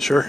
Sure.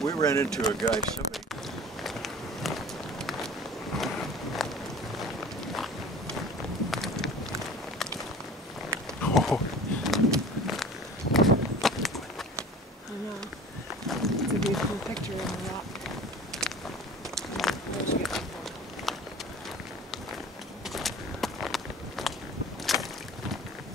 We ran into a guy,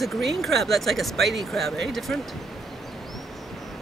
And it's a green crab. That's like a spidey crab, eh? Different.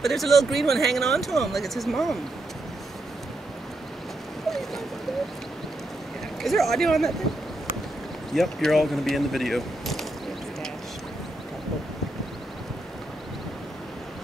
But there's a little green one hanging on to him, like it's his mom. Is there audio on that thing? Yep, you're all going to be in the video.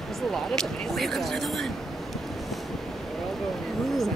There's a lot of them. Oh, here comes another one. They're all going in. Ooh.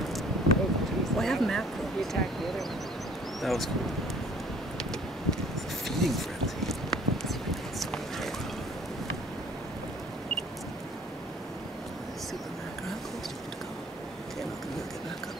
Oh, Oh, I have that- mackerel. He attacked the other one. That was cool. It's a feeding frenzy. Super mackerel. How close do you want to go? Okay, I'm not going to get back up.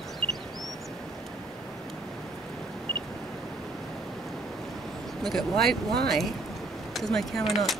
Look at why? Why does my camera not?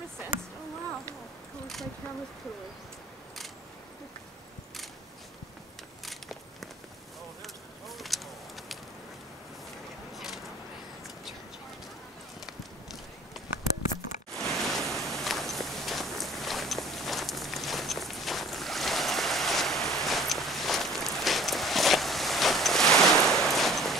Process. Oh wow. Oh, looks like Thomas Cooler.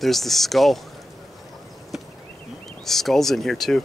There's the skull. Skull's in here too.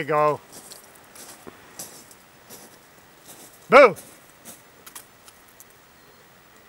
You go. Boo!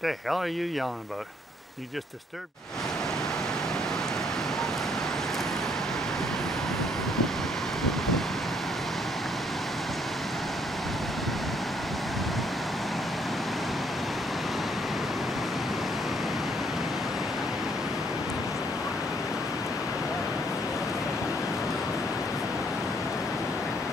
The hell are you yelling about? You just disturbed.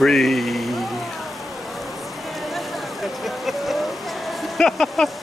Breathe.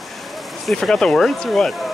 They forgot the words or what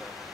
있어요.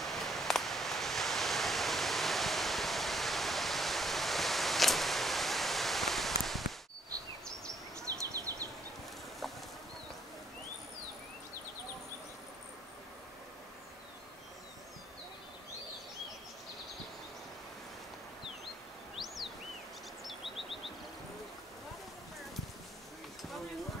Hallelujah.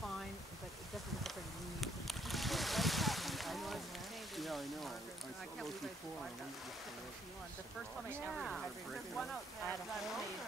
Fine, but it doesn't look like me. Yeah, I know. I I saw can't those believe before. bought and that. we just Put went the few on. The first one I Yeah, ever had, one out I had a homemade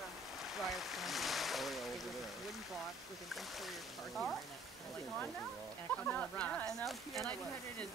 dryer cleanser. Oh, yeah, It over was there. wooden box with an interior car Oh, in it. Like, on now? and a couple of rocks. and out here And I it was. decided to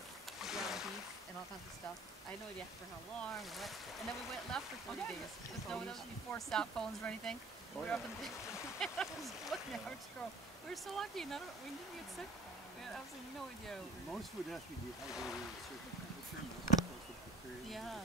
ground beef and all kinds of stuff. I had no idea for how long what. And then we went left for 40 days. With no, that before cell phones or anything. Oh, we were up in the looking at our girl. We were so lucky. None of, we didn't get sick. We had absolutely no idea. Most food has to be dehydrated at a certain temperature, most close to the period. Yeah,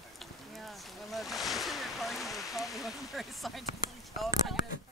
yeah. Well, uh, the car here probably wasn't very scientifically calibrated.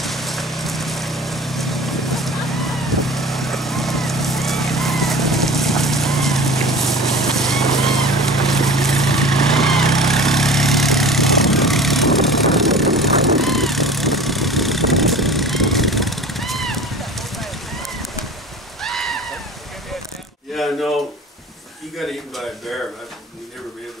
Got eaten by a bear, but you never be able to.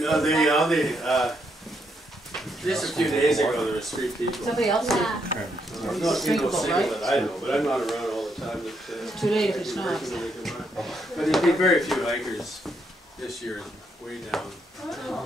No, the, only, uh, just a few days ago, there was three people. Somebody else did. No, you know, single that I know, but I'm not around all the time, but, uh. Too late if it's not. work when they come by. But there'd be very few hikers this year, way down.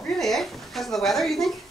Really, eh? Because of the weather, you think?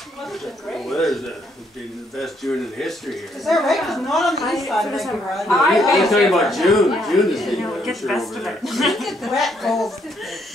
The weather's, uh, the best June in history here. Is that right? Because not on the east side of Vancouver I'm talking about June, June is the, uh, I'm sure over there. Wet, cold.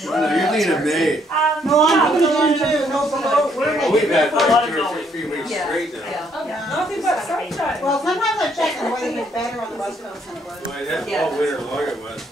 No, no, you're thinking of May. No, I'm thinking June no below. We're we've had making- like two or three, three weeks straight now. Nothing but sunshine. Well, sometimes I check and weather gets better on the west coast than it was. Well, it had all winter long it was.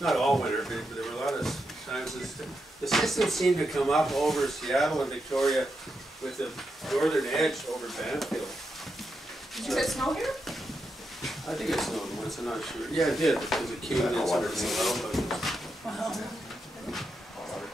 Not all winter, but but there were a lot of times the system seemed to come up over Seattle and Victoria with the northern edge over Bamfield. Did you get snow here? I think it snowed once, I'm not sure. Yeah, it did, because it came in sort of slow, but.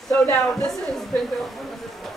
So now, this has been built, when was it built?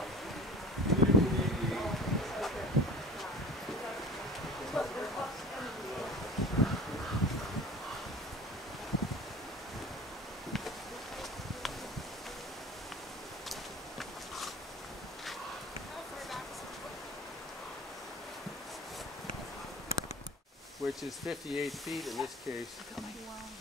Which is fifty-eight feet in this case.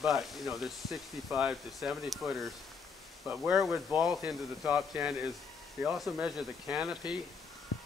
But, you know, there's sixty-five to seventy footers. But where it would vault into the top ten is, they also measure the canopy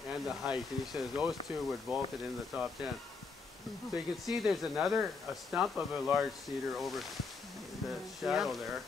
and the height, and he says those two would vault it in the top ten. So you can see there's another, a stump of a large cedar over the mm-hmm. shadow there.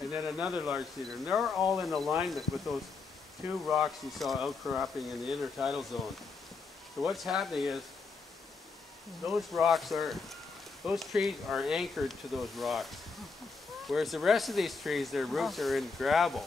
And then another large cedar, and they're all in alignment with those two rocks you saw outcropping in the intertidal zone. So what's happening is, those rocks are, those trees are anchored to those rocks. Whereas the rest of these trees, their roots are in gravel.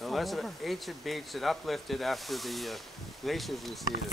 Now that's an ancient beach that uplifted after the uh, glaciers receded.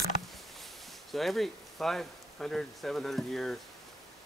So every 500, 700 years,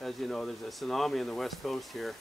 as you know, there's a tsunami on the west coast here.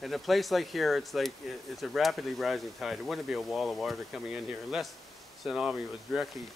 And a place like here, it's like, it's a rapidly rising tide. It wouldn't be a wall of water coming in here unless tsunami was directly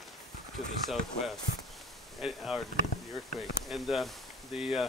to the southwest, and, or the earthquake. And uh, the, uh,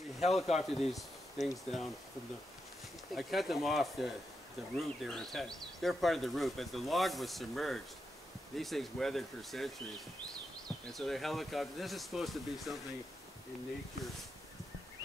we helicopter these things down from the, I cut them off the, the root they were attached. They're part of the root, but the log was submerged. These things weathered for centuries. And so they're helicopter, this is supposed to be something in nature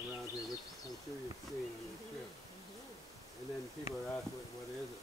around here, which I'm sure you've seen on your trip. And then people are asked, what, what is it?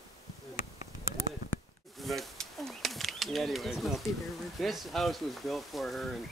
And, and but, yeah, anyway, this house was built for her in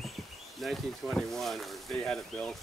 1921, or they had it built.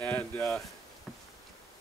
And uh,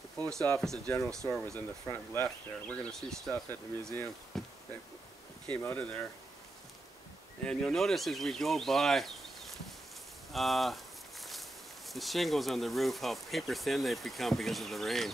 the post office and general store was in the front left there. We're going to see stuff at the museum that came out of there. And you'll notice as we go by uh, the shingles on the roof, how paper thin they've become because of the rain.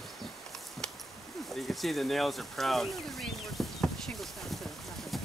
You can see the nails are proud. the rain works, shingles down to nothing.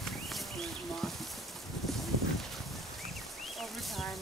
Over time,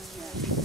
yeah.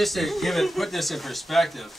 Just to give it, put this in perspective,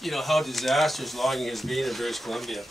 you know, how disastrous logging has been in British Columbia.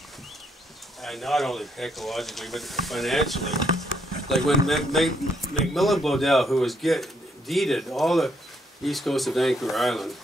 And not only ecologically, but financially. Like when Mac- Mac- MacMillan Bloedel, who was get, deeded all the east coast of Vancouver Island,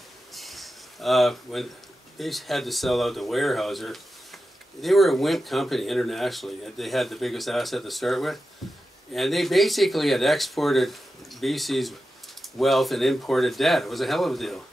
uh, when they had to sell out to Weyerhaeuser, they were a wimp company internationally. They had the biggest asset to start with. And they basically had exported BC's wealth and imported debt. It was a hell of a deal.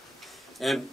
And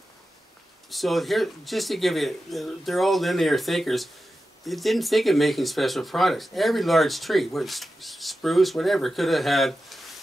so here, just to give you, they're all linear thinkers. They didn't think of making special products. Every large tree, spruce, whatever, could have had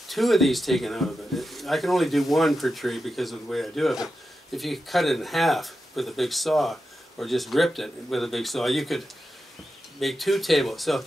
two of these taken out of it. It- I can only do one per tree because of the way I do it. But if you cut it in half with a big saw, or just ripped it with a big saw. You could make two tables. So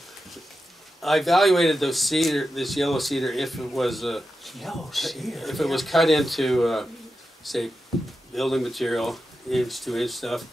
I evaluated the cedar, this yellow cedar, if it was uh, Yellow cedar. if it was cut into, uh, say, building material, inch to inch stuff,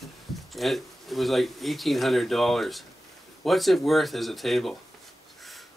and it was like eighteen hundred dollars. What's it worth as a table?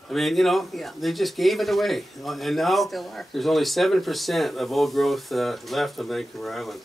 I mean, you know, Yeah. they just gave it away, and now there's only seven percent of old growth uh, left on Vancouver Island,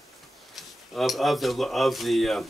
of of the of the um,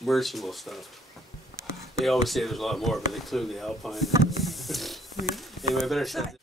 merchantable stuff. They always say there's a lot more, but they include the alpine. anyway, I better shut.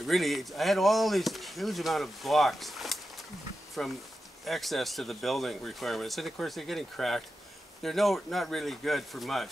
It really, I had all these huge amount of blocks from excess to the building requirements, and of course they're getting cracked. They're no, not really good for much.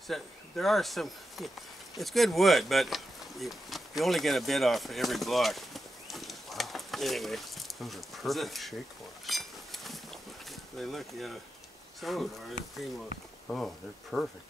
So there are some. It's good wood, but you, you only get a bit off every block. Wow. Anyway, Those are perfect shake forks. they look, yeah. Some of them are they're primos. Oh, they're perfect.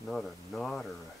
Not a knot or a.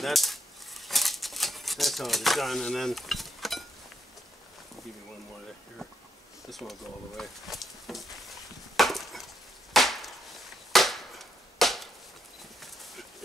That's that's it's done, and then I'll give you one more. Here, this one will go all the way.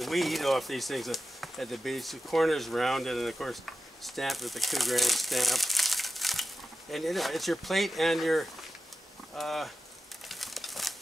And we eat off these things at, the base. The corners rounded, and of course stamped with the two grain stamp. And you know, it's your plate and your uh,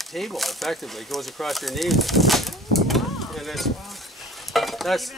table. Effectively, it goes across your knees. And it's that's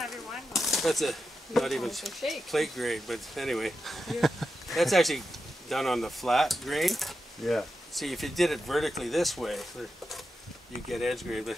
that's a not even plate grade, but anyway, that's actually done on the flat grade. Yeah. See, if you did it vertically this way, you get edge grade, but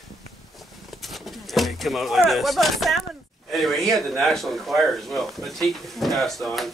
and they come out like this. What about salmon? Anyway, he had the National Enquirer as well, but he passed on.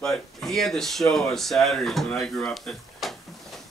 But he had this show on Saturdays when I grew up that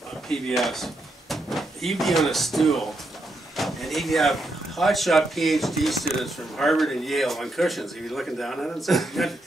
on PBS. He'd be on a stool, and he'd have hotshot PhD students from Harvard and Yale on cushions. He'd be looking down at them.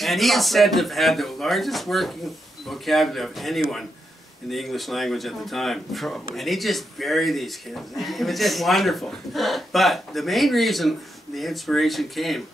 And he is said to have had the largest working vocabulary of anyone in the English language at the oh. time. Probably. And he just buried these kids. It was just wonderful. But the main reason the inspiration came,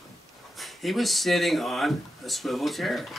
he was sitting on a swivel chair.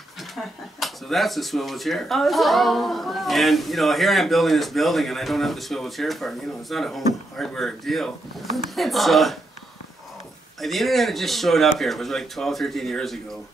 So that's a swivel chair. Oh, oh. And, you know, here I'm building this building and I don't have the swivel chair part. You know, it's not a home hardware deal. So, the internet had just showed up here. It was like 12, 13 years ago.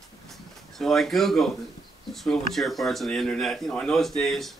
So I Googled the swivel chair parts on the internet. You know, in those days,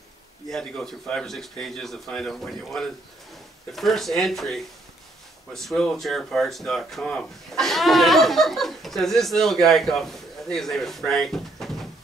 you had to go through five or six pages to find out what you wanted. The first entry was swivelchairparts.com. so this little guy called, I think his name was Frank,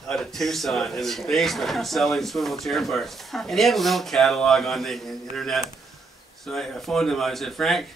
out of Tucson, in his basement, he was selling swivel chair parts. And he had a little catalog on the internet. So I, I phoned him, I said, Frank,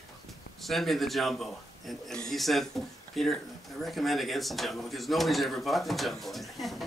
send me the jumbo. And, and he said, Peter, I recommend against the jumbo because nobody's ever bought the jumbo.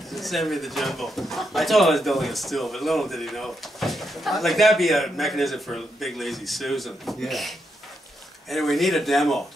Send me the jumbo. I told him I was building a stool, but little did he know. Like that'd be a mechanism for Big Lazy Susan. Yeah. And we need a demo.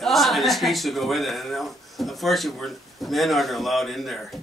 And a, and a speech to go with it. And unfortunately, we're, men aren't allowed in there.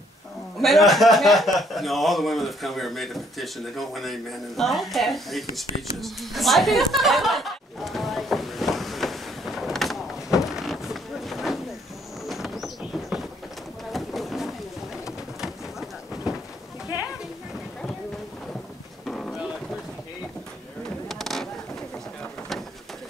No, all the women that have come here made a petition. They don't want any men in there Oh, okay. making speeches. I do.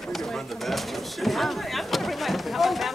We could run the I'm gonna bring my the, on the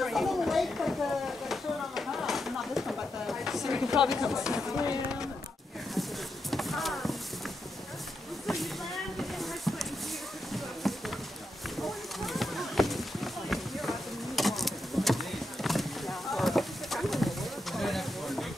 not this one, but the. So we can probably come swim.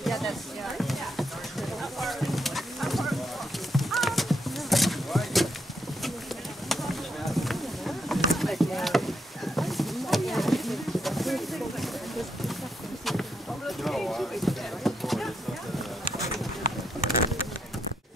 Yeah, that's, yeah.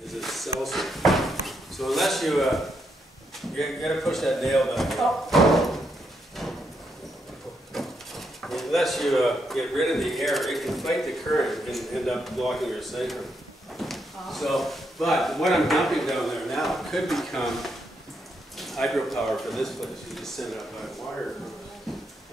is a seltzer. So unless you, uh, you gotta push that nail back. Unless you, uh, get rid of the air, it can fight the current and end up blocking your sacrum. So, but what I'm dumping down there now could become hydropower for this place. You just send it up by wire.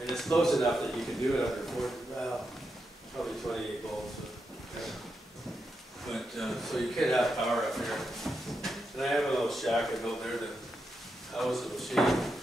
And it's close enough that you can do it under four well, probably twenty-eight volts. But, uh, so you can have power up here. And I have a little shack I built there to house the machine.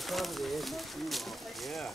Yeah, we're on top of the Yeah.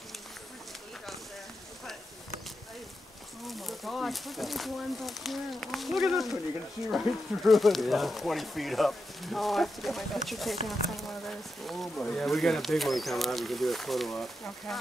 Gosh, look at these up. Oh, Look at this one, you can see right through it, about twenty feet up. oh, I have to get my picture taken front of one of those. Oh my. Yeah, we got a big one coming up, we can do a photo op. Okay.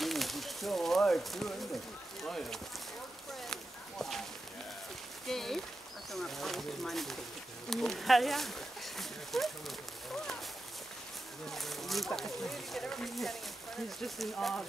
It's still alive too, isn't it? Oh, yeah. Dave? I'm going to mine and take. Yeah, yeah. He's just in awe.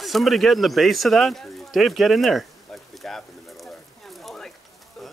Somebody get in the base of that. Dave, get in there. Like the gap in the middle there. Oh, like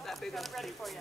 that big one. Ready for you.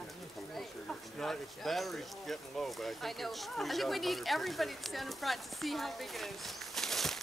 Not, its battery's getting low, but I I know. it's I think we need everybody to stand in front to see how big it is.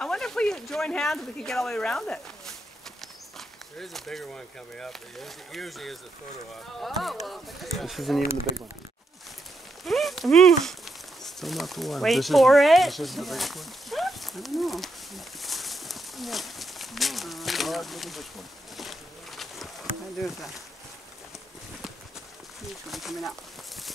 I wonder if we join hands, we could get all the way around it. There is a bigger one coming up, it usually, usually is the photo op. Oh, well. This isn't even the big one. Still not the one. Wait This is- for it. This is the big one. I don't know. God, look at this one. There's a huge one coming up.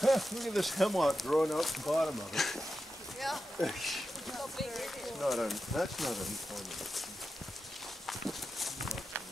Look at this hemlock growing out the bottom of it. Yeah. It's not un, that's not uncommon.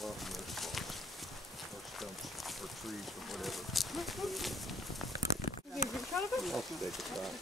Love this one. Or stumps, or trees, or whatever. I'll take it back.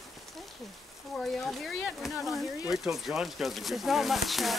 So are y'all here yet? We're not all here yet? Wait till John's got the good There's not camera. much. Uh,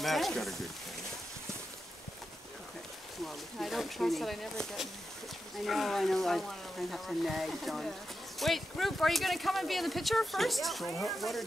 Matt's got a good camera. Well, I don't trust that I never get pictures. I know, I know, I, I wanna have to nag John. Wait, group, are you gonna come and be in the picture first? So how, what did,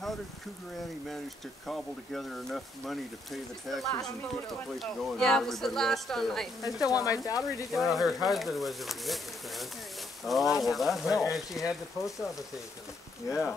how did Cougar Annie manage to cobble together enough money to pay the taxes and keep the place going Yeah, it was the last on failed? I still want my salary to go. Well, her husband was a remittance man, Oh, well, that but- and she had the post office income. yeah.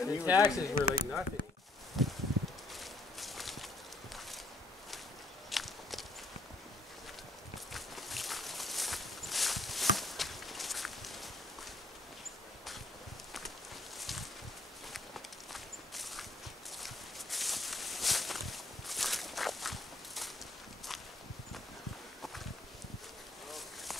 And And the taxes were like nothing.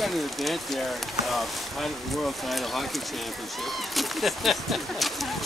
Got an event there, uh, kind of world title hockey championship.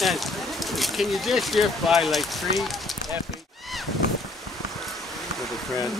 and can you just drift by like three effing with a friend?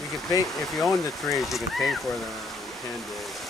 You can pay if you own the trees. You can pay for them in ten days.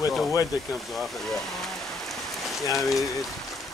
With the wood that comes off it. Yeah. Yeah, I mean, it,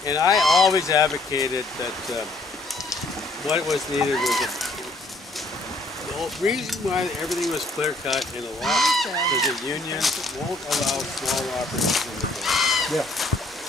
and I always advocated that uh, what was needed was a, the whole reason why everything was clear cut in a lot is the union won't allow small operators in the bay. Yeah.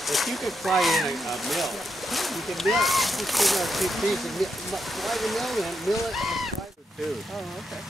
If you could fly in a, a mill, you can mill it. Just figure out two pieces, mill, fly the mill in, mill it, and fly it too. Oh, okay.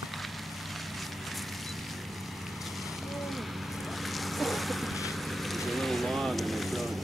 It's a little long and it's really.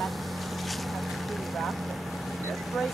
Right through the pocket,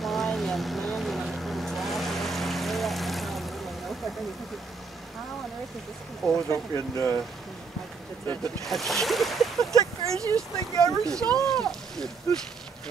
flying and landing on the How on earth is this? Oh, the, in uh, the, the, the, the craziest thing I ever saw!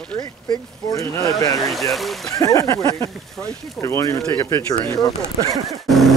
great big forty. There's another battery jet. No wing tricycle. It won't even take a picture anymore. turboprop.